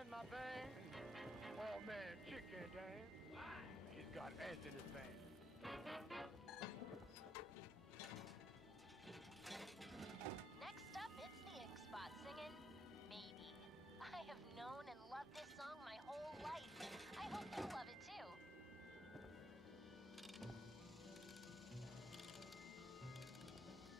in my veins. Oh man, chicken dance. He's got ants in his veins.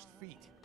washed feet.